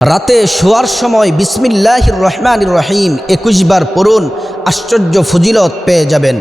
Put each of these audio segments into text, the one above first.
রাতে শোয়ার সময় বিসমিল্লাহ রহমান রহিম একুশ বার পড়ুন, আশ্চর্য ফজিলত পেয়ে যাবেন।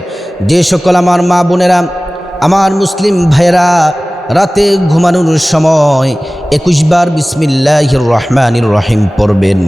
যে সকল আমার মা বোনেরা, আমার মুসলিম ভাইয়েরা, রাতে ঘুমানোর সময় একুশ বার বিসমিল্লাহ রহমান রহিম পড়বেন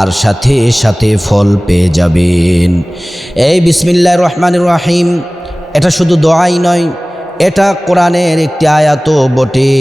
আর সাথে সাথে ফল পেয়ে যাবেন। এই বিসমিল্লাহ রহমান রহিম, এটা শুধু দোয়াই নয়, এটা কোরআনের একটি আয়াত বটে।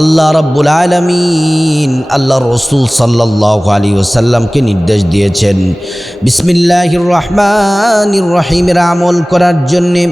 আল্লাহ রব্বুল আলমিন আল্লাহ রসুল সাল্লাহ আলী ওসাল্লামকে নির্দেশ দিয়েছেন। বিসমিল্লাহ রহমান রহিমের আমল করার জন্যে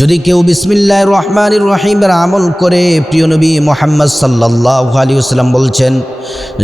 যদি কেউ বিসমিল্লাহ রহমান রহিমের আমল করে, প্রিয় নবী মোহাম্মদ সাল্লাহ আলী ওসাল্লাম বলছেন,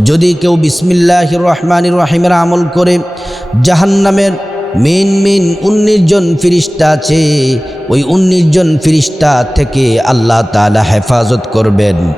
যদি কেউ বিসমিল্লাহ রহমান রহিমের আমল করে, জাহান্নামের মেন মেন উনিশ জন ফিরিস্তা আছে। ওই উনিশ জন ফিরিস্তা থেকে আল্লাহ তালা হেফাজত করবেন।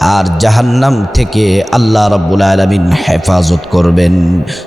আর জাহান্নাম থেকে আল্লাহ রব্বুল আলমিন হেফাজত করবেন।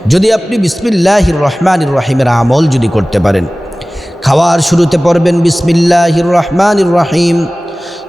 যদি আপনি বিসমিল্লাহ রহমান রহিমের আমল যদি করতে পারেন। খাওয়ার শুরুতে পড়বেন বিসমিল্লাহ রহমান রহিম।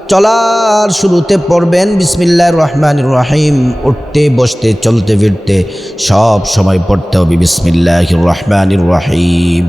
চলার শুরুতে পড়বেন বিসমিল্লাহ রহমান রহিম। উঠতে, বসতে, চলতে, ফিরতে, সব সময় পড়তে হবে বিসমিল্লাহ রহমান রহিম।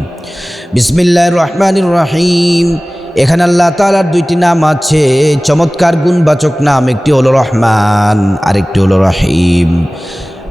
বিসমিল্লাহ রহমান রহিম। এখানে আল্লাহ তালার দুইটি নাম আছে, চমৎকার গুণবাচক নাম, একটি হলো রহমান, আরেকটি হলো রহিম।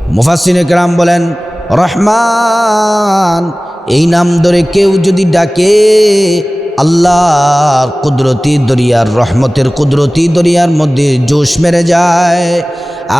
মুফাসিন একরাম বলেন, রহমান, এই নাম ধরে কেউ যদি ডাকে আল্লাহর কুদরতি দরিয়ার রহমতের কুদরতি দরিয়ার মধ্যে জোশ মেরে যায়।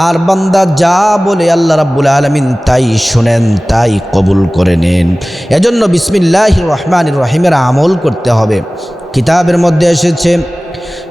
আর বান্দা যা বলে আল্লাহ রাব্বুল আলমিন তাই শোনেন, তাই কবুল করে নেন। এজন্য বিসমিল্লাহ রহমান রহিমের আমল করতে হবে। কিতাবের মধ্যে এসেছে,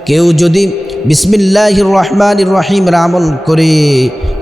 কেউ যদি বিসমিল্লাহ রহমান রহিমের আমল করে,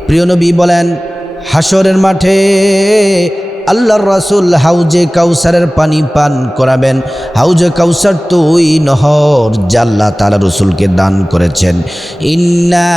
প্রিয় নবী বলেন হাসরের মাঠে আল্লাহর রাসুল হাউজে কাউসারের পানি পান করাবেন। হাউজে কাউসার তো ওই নহর জাল্লা তালা রসুলকে দান করেছেন। ইন্না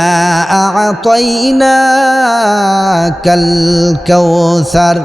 কাল কাউসার।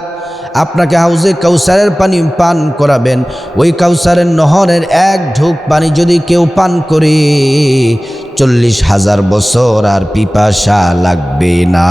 আপনাকে হাউজে কাউসারের পানি পান করাবেন। ওই কাউসারের নহরের এক ঢুক পানি যদি কেউ পান করে, চল্লিশ হাজার বছর আর পিপাসা লাগবে না।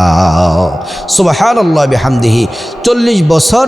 আল্লাহ হামদিহি চল্লিশ বছর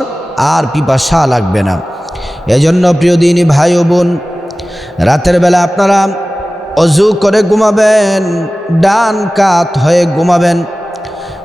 আর পিপাসা লাগবে না। এজন্য প্রিয় দিনী ভাই বোন, রাতের বেলা আপনারা অজু করে ঘুমাবেন, ডান কাত হয়ে ঘুমাবেন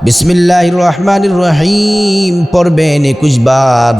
বিসমিল্লাহ রহমান রহিম পড়বেন একুশ বার।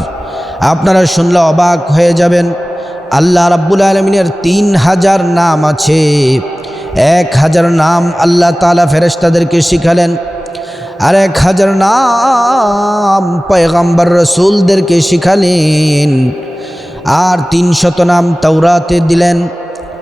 আপনারা শুনলে অবাক হয়ে যাবেন, আল্লাহ রাব্বুল আলমিনের তিন হাজার নাম আছে। এক হাজার নাম আল্লাহ তালা ফেরেস্তাদেরকে শিখালেন, আর এক হাজার নাম পয়গাম্বার রসুলদেরকে শিখালেন, আর তিন শত নাম তাওরাতে দিলেন,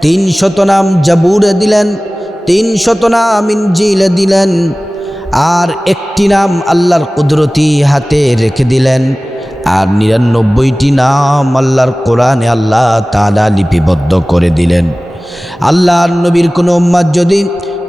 তিন শত নাম জাবুরে দিলেন, তিন শত নাম ইঞ্জিলে দিলেন আর একটি নাম আল্লাহর কুদরতি হাতে রেখে দিলেন। আর নিরানব্বইটি নাম আল্লাহর কোরআনে আল্লাহ তালা লিপিবদ্ধ করে দিলেন। আল্লাহর নবীর কোনো উম্মাদ যদি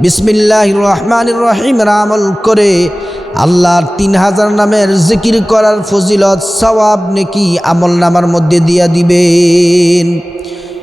বিসমিল্লাহ রহমান রহিম আমল করে আল্লাহর তিন হাজার নামের জিকির করার ফজিলত, সওয়াব নেকি আমল নামার মধ্যে দিয়া দিবেন।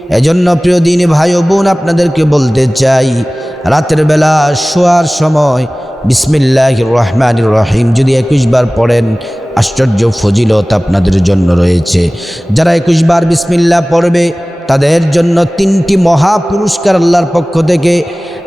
এজন্য প্রিয় দিন ভাই বোন, আপনাদেরকে বলতে চাই, রাতের বেলা শোয়ার সময় বিসমিল্লাহ রহমান রহিম। যদি একুশ বার পড়েন, আশ্চর্য ফজিলত আপনাদের জন্য রয়েছে। যারা একুশ বার বিসমিল্লা পড়বে, তাদের জন্য তিনটি মহা পুরস্কার আল্লাহর পক্ষ থেকে।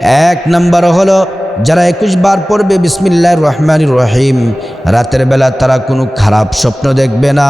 এক নম্বর হলো, যারা একুশ বার পড়বে বিসমিল্লাহ রহমান রহিম, রাতের বেলা তারা কোনো খারাপ স্বপ্ন দেখবে না।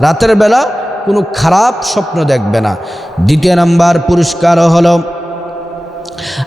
রাতের বেলা কোনো খারাপ স্বপ্ন দেখবে না। দ্বিতীয় নাম্বার পুরস্কার হলো,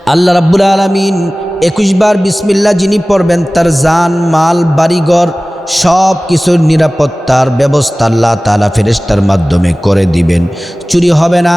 আল্লাহ রাব্বুল আলমিন একুশ বার বিসমিল্লা যিনি পড়বেন, তার জান, মাল, বাড়িঘর সব কিছুর নিরাপত্তার ব্যবস্থা আল্লাহ তালা ফেরেস্তার মাধ্যমে করে দিবেন। চুরি হবে না,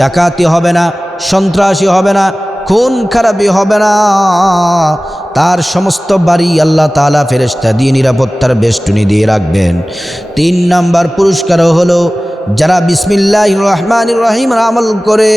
ডাকাতি হবে না, সন্ত্রাসী হবে না, খুন খারাপি হবে না। তার সমস্ত বাড়ি আল্লাহ তালা ফেরেস্তা দিয়ে নিরাপত্তার বেষ্টনী দিয়ে রাখবেন। তিন নাম্বার পুরস্কারও হলো, যারা বিসমিল্লাহ রহমান রহিম আমল করে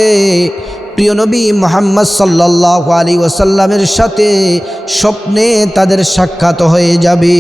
প্রিয় নবী মোহাম্মদ সাল্লাহ আলী ওসাল্লামের সাথে স্বপ্নে তাদের সাক্ষাৎ হয়ে যাবে।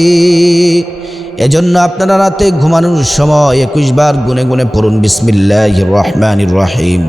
এজন্য আপনারা রাতে ঘুমানোর সময় একুশ বার গুনে গুনে পড়ুন বিসমিল্লাহ রহমান রহিম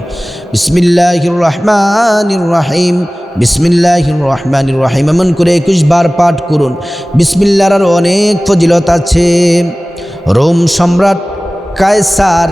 বিসমিল্লাহ রহমান রহিম বিসমিল্লাহ রহমান রহিম, এমন করে একুশ বার পাঠ করুন। বিসমিল্লার অনেক ফজিলত আছে। রোম সম্রাট কায়সার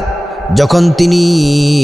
যখন তিনি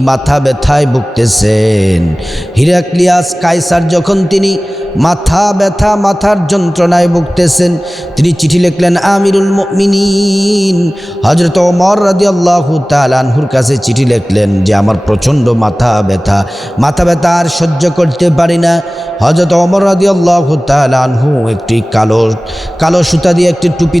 মাথা ব্যথায় ভুগতেছেন, হিরাক্লিয়াস কায়সার যখন তিনি মাথা ব্যথা, মাথার যন্ত্রণায় ভুগতেছেন, তিনি চিঠি লিখলেন, আমিরুল মিনীন হজরত ওমর রাজি আল্লাহ তালানহুর কাছে চিঠি লিখলেন যে, আমার প্রচণ্ড মাথা ব্যথা। মাথা ব্যথা আর সহ্য করতে পারি না। হজরত ওমর রাজি আল্লাহ তালানহু একটি কালো কালো সুতা দিয়ে একটি টুপি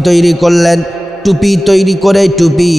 তৈরি করলেন। টুপি তৈরি করে টুপি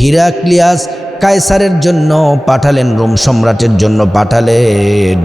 হিরাক্লিয়াস কায়সারের জন্য পাঠালেন, রোম সম্রাটের জন্য পাঠালেন।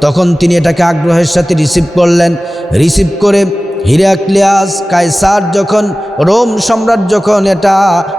তখন তিনি এটাকে আগ্রহের সাথে রিসিভ করলেন। রিসিভ করে হিরাক্লিয়াস, কায়সার যখন, রোম সম্রাট যখন এটা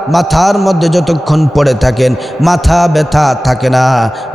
মাথার মধ্যে যতক্ষণ পড়ে থাকেন, মাথা ব্যথা থাকে না,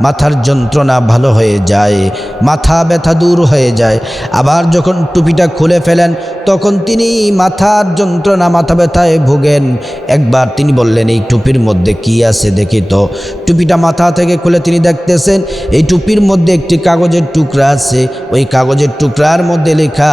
মাথার যন্ত্রণা ভালো হয়ে যায়, মাথা ব্যথা দূর হয়ে যায়। আবার যখন টুপিটা খুলে ফেলেন, তখন তিনি মাথার যন্ত্রণা মাথা ব্যথায় ভোগেন। একবার তিনি বললেন, এই টুপির মধ্যে কি আছে দেখি তো? টুপিটা মাথা থেকে খুলে তিনি দেখতেছেন, এই টুপির মধ্যে একটি কাগজের টুকরা আছে। ওই কাগজের টুকরার মধ্যে লেখা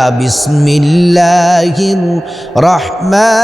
বিসমিল্লাহির রহমানির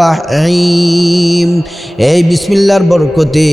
রহিম। এই বিসমিল্লার বরকতে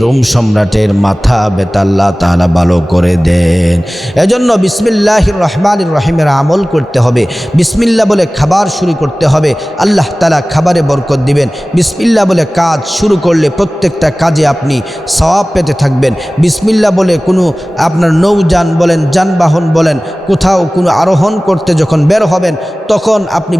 রোম সম্রাটের মাথা বেতাল্লা তাআলা ভালো করে দেন। এজন্য বিসমিল্লাহির রহমানির রহিমের আমল করতে হবে। বিসমিল্লা বলে খাবার শুরু করতে হবে। আল্লাহ তালা খাবারে বরকত দিবেন। বিসমিল্লা বলে কাজ শুরু করলে প্রত্যেকটা কাজে আপনি সওয়াব পেতে থাকবেন। বিসমিল্লা বলে কোনো আপনার নৌযান বলেন, যানবাহন বলেন, কোথাও কোনো আরোহণ করতে যখন বের হবেন, তখন আপনি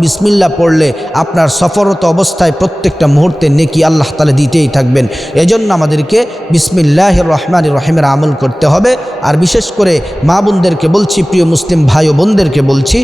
বিসমিল্লা পড়লে আপনার সফরত অবস্থায় প্রত্যেকটা মুহূর্তে নেকি আল্লাহ তালে দিতেই থাকবেন। এজন্য আমাদেরকে বিসমিল্লাহ রহমান রহিমের আমল করতে হবে। আর বিশেষ করে মা বোনদেরকে বলছি, প্রিয় মুসলিম ভাই ও বোনদেরকে বলছি